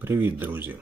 Привіт, друзі!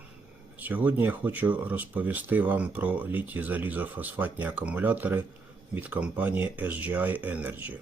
Сьогодні я хочу розповісти вам про літій залізофосфатні акумулятори від компанії SGI Energy.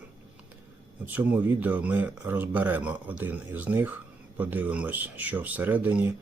У цьому відео ми розберемо один із них, подивимось, що всередині,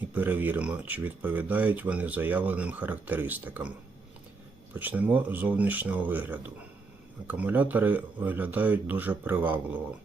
і перевіримо, чи відповідають вони заявленим характеристикам. Почнемо з зовнішнього вигляду. Акумулятори виглядають дуже привабливо,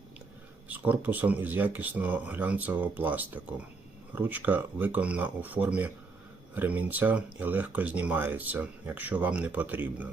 з корпусом із якісного глянцевого пластику. Ручка виконана у формі ремінця і легко знімається, якщо вам не потрібно.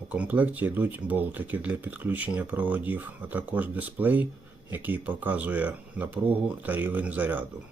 У комплекті йдуть болтики для підключення проводів, а також дисплей, який показує напругу та рівень заряду.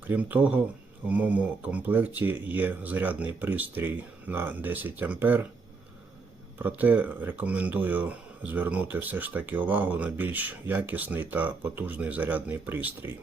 Крім того, у моєму комплекті є зарядний пристрій на 10 А, проте рекомендую звернути все ж таки увагу на більш якісний та потужний зарядний пристрій.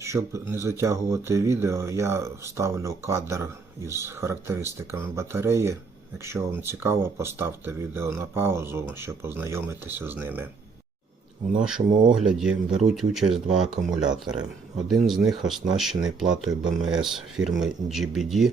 Щоб не затягувати відео, я вставлю кадр із характеристиками батареї. Якщо вам цікаво, поставте відео на паузу, щоб ознайомитися з ними. У нашому огляді беруть участь два акумулятори. Один з них оснащений платою БМС фірми GBD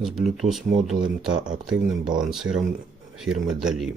з Bluetooth модулем та активним балансиром фірми DALI.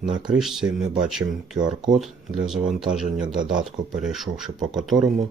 На кришці ми бачимо QR-код для завантаження додатку, перейшовши по котрому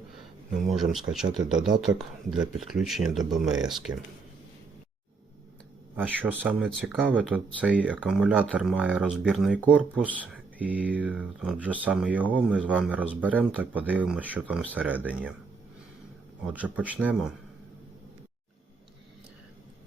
ми можемо скачати додаток для підключення до БМС. -ки. А що саме цікаве, то цей акумулятор має розбірний корпус, і отже саме його ми з вами розберемо та подивимося, що там всередині. Отже, почнемо.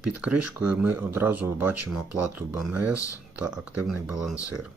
Під кришкою ми одразу бачимо плату БМС та активний балансир.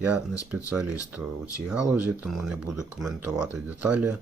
Я не спеціаліст у цій галузі, тому не буду коментувати деталі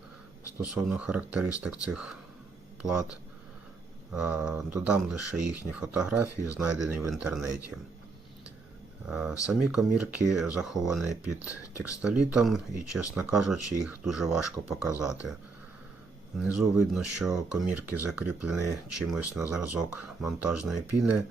стосовно характеристик цих плат. Додам лише їхні фотографії, знайдені в інтернеті. Самі комірки заховані під текстолітом і, чесно кажучи, їх дуже важко показати. Внизу видно, що комірки закріплені чимось на зразок монтажної піни,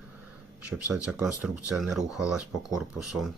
щоб вся ця конструкція не рухалась по корпусу.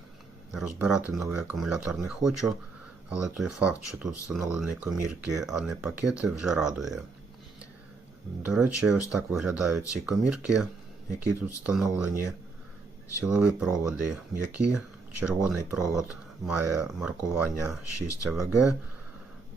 Розбирати новий акумулятор не хочу, але той факт, що тут встановлені комірки, а не пакети, вже радує. До речі, ось так виглядають ці комірки, які тут встановлені. Силові проводи м'які. Червоний провод має маркування 6 АВГ,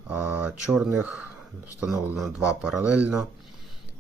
а чорних встановлено два паралельно,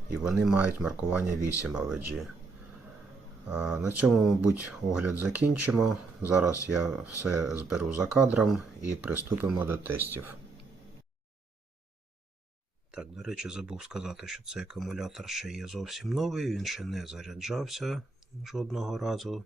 і вони мають маркування 8 АВГ. На цьому, мабуть, огляд закінчимо. Зараз я все зберу за кадром і приступимо до тестів. Так, до речі, забув сказати, що цей акумулятор ще є зовсім новий, він ще не заряджався жодного разу.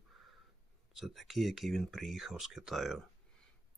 Це такий, який він приїхав з Китаю.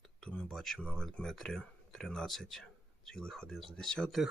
Тобто ми бачимо на вольтметрі 13,1.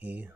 І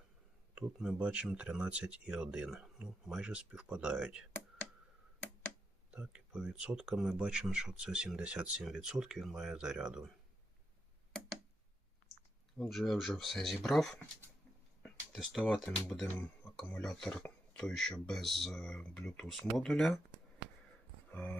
тут ми бачимо 13,1. Ну, майже співпадають. Так, і по відсоткам ми бачимо, що це 77% він має заряду. Отже, я вже все зібрав. Тестувати ми будемо акумулятор той, що без Bluetooth модуля.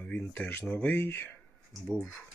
Він теж новий, був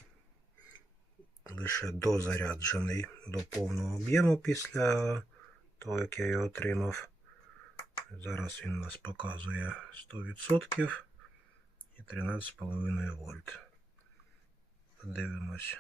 лише дозаряджений до повного об'єму після того, як я його отримав. Зараз він у нас показує 100% і 13,5 вольт. Подивимось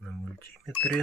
на мультиметрі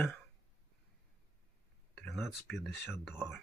1352.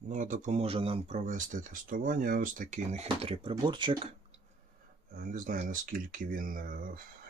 Ну, а допоможе нам провести тестування ось такий нехитрий приборчик. Не знаю наскільки він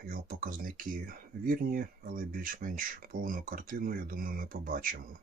його показники вірні, але більш-менш повну картину, я думаю, ми побачимо.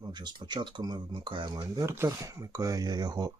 Отже, спочатку ми вмикаємо інвертор, вмикаю я його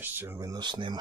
ось цим виносним.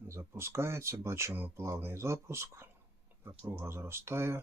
Запускається, бачимо плавний запуск, напруга зростає.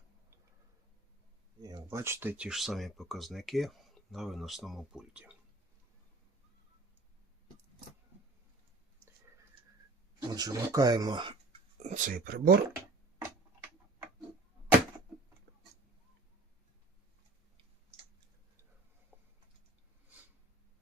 І бачите, ті ж самі показники на виносному пульті. Отже, вмикаємо цей прибор.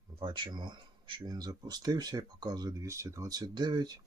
Бачимо, що він запустився і показує 229.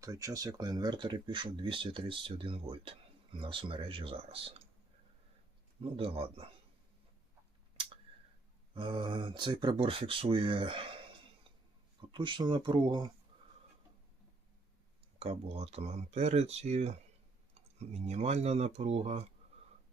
В той час, як на інверторі пише 231 вольт. У нас в мережі зараз. Ну да ладно. Е, Цей прибор фіксує поточну напругу. Яка була там ампериці, мінімальна напруга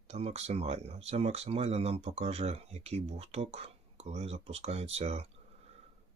та максимальна. Ця максимальна нам покаже, який був ток, коли запускається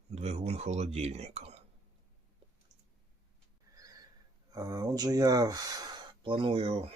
двигун холодильника. Отже, я планую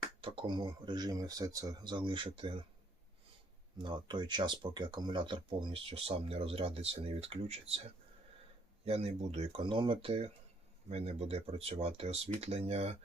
в такому режимі все це залишити на той час, поки акумулятор повністю сам не розрядиться, не відключиться. Я не буду економити. В мене буде працювати освітлення,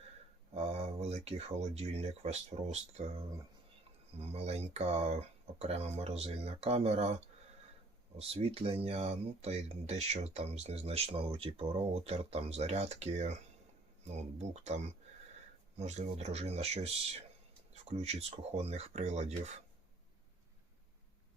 а великий холодильник Westfrost, е, маленька окрема морозильна камера, освітлення, ну та й дещо там з незначного, типу роутер, там зарядки, ноутбук, там, можливо, дружина щось включить з кухонних приладів.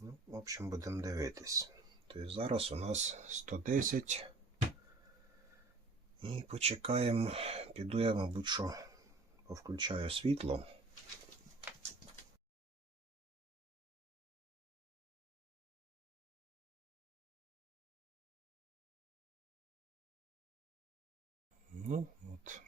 Ну, в общем, будемо дивитись. Тобто зараз у нас 110. І почекаємо. Піду я, мабуть, що повключаю світло. Ну, от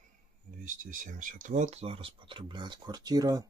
270 Вт. Зараз потребляє квартира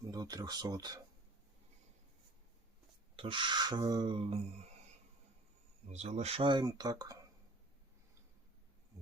до 300. Тож е, залишаємо так.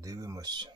Дивимось.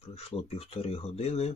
Пройшло півтори години.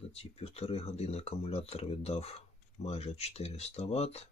За ці півтори години акумулятор віддав майже 400 Вт.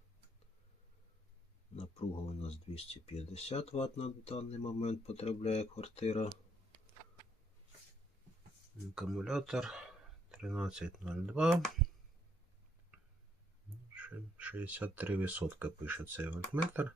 Напруга у нас 250 Вт на даний момент потребляє квартира. Акумулятор 1302. 63% пише цей вольтметр.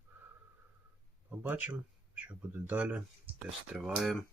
Побачимо, що буде далі. Тест триває.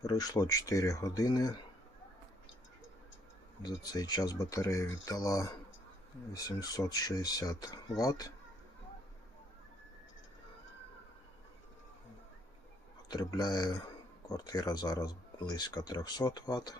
Пройшло 4 години. За цей час батарея віддала 860 Вт. Потребляє квартира зараз близько 300 Вт.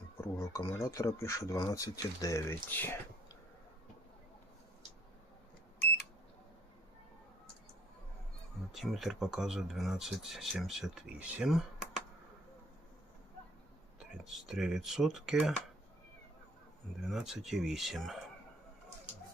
Напруга акумулятора пише 12,9. Мультиметр показує 12,78. 33 відсотки. 12,8.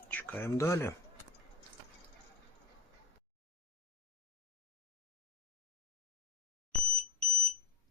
Чекаємо далі.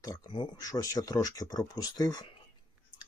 Так, ну, щось я трошки пропустив.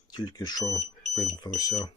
Тільки що вимкнувся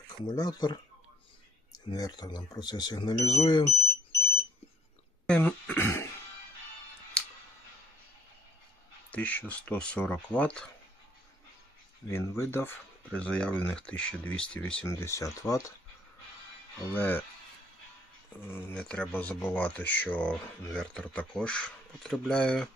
акумулятор. Інвертор нам про це сигналізує. 1140 Вт він видав при заявлених 1280 Вт. Але е, не треба забувати, що інвертор також потребляє.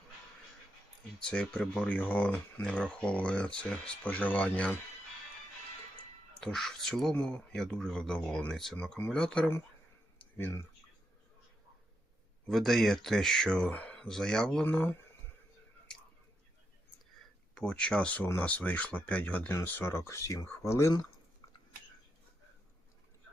І цей прибор його не враховує це споживання. Тож, в цілому, я дуже задоволений цим акумулятором. Він видає те, що заявлено. По часу у нас вийшло 5 годин 47 хвилин.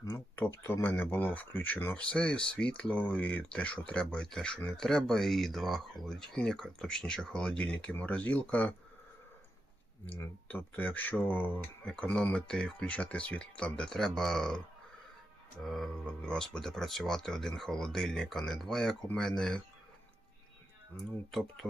Ну, тобто, в мене було включено все, і світло, і те, що треба, і те, що не треба, і два холодильника, точніше, холодильник і морозилка. Тобто, якщо економити і включати світло там, де треба, е, у вас буде працювати один холодильник, а не два, як у мене. Ну, тобто,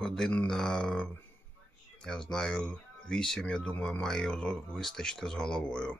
годин на, я знаю, 8, я думаю, має вистачити з головою.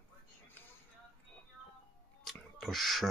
Тож е,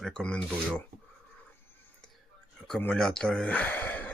рекомендую акумулятори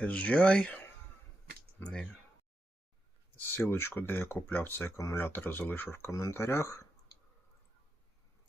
SGI. Не. Силочку, де я купляв цей акумулятор, залишу в коментарях.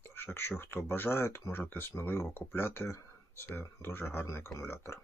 Тож, якщо хто бажає, то можете сміливо купляти. Це дуже гарний акумулятор.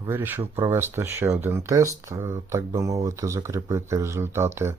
Вирішив провести ще один тест, е, так би мовити, закріпити результати.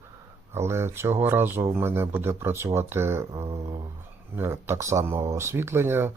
Але цього разу у мене буде працювати е, так само освітлення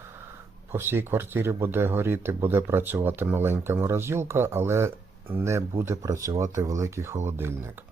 по всій квартирі буде горіти, буде працювати маленька морозилка, але не буде працювати великий холодильник.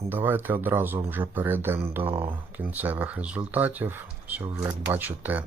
Давайте одразу вже перейдемо до кінцевих результатів. Все вже, як бачите,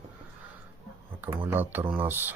акумулятор у нас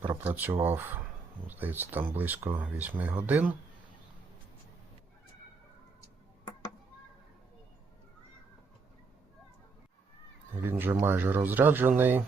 пропрацював, здається, там близько 8 годин. Він вже майже розряджений,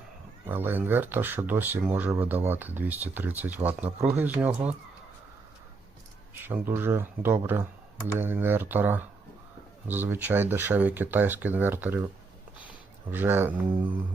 але інвертор ще досі може видавати 230 Вт напруги з нього, що дуже добре для інвертора. Зазвичай дешеві китайські інвертори вже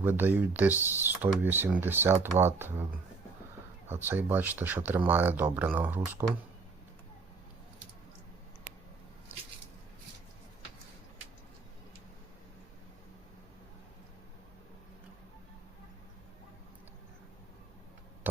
видають десь 180 Вт, а цей бачите, що тримає добре нагрузку.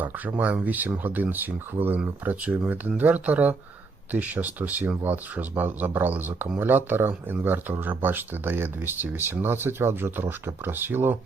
Так, вже маємо 8 годин 7 хвилин. Ми працюємо від інвертора. 1107 Вт вже забрали з акумулятора. Інвертор вже, бачите, дає 218 Вт, вже трошки просіло.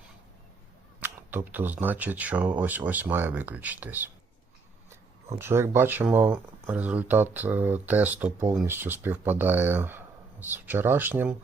Тобто, значить, що ось ось має виключитись. Отже, як бачимо, результат е, тесту повністю співпадає з вчорашнім.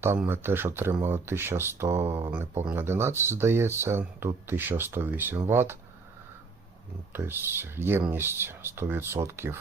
Там ми теж отримали 1100, не пам'ятаю, 11, здається, тут 1108 Вт. Тобто ємність 100%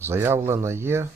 заявлена є.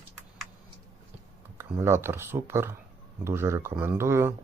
Акумулятор супер. Дуже рекомендую.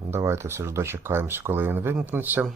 Давайте все ж дочекаємося, коли він вимкнеться.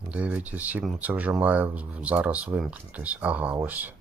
Дев'ять і сім, ну це вже має зараз вимкнутись. Ага, ось.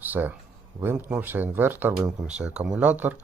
Все. Вимкнувся інвертор, вимкнувся акумулятор.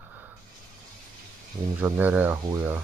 Він вже не реагує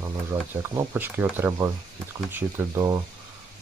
на нажаття кнопочки. Його треба підключити до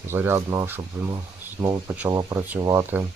зарядного, щоб воно знову почало працювати.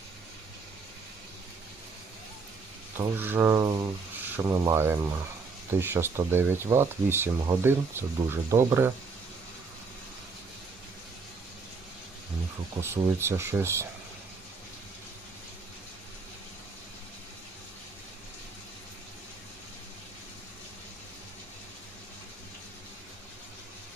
Тож, е, що ми маємо? 1109 Вт, 8 годин, це дуже добре. Не фокусується щось.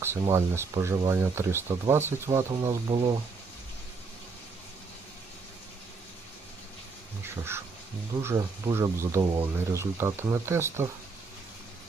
Максимальне споживання 320 Вт у нас було. Ну що ж, дуже дуже задоволений результатами тестів.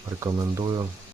Рекомендую.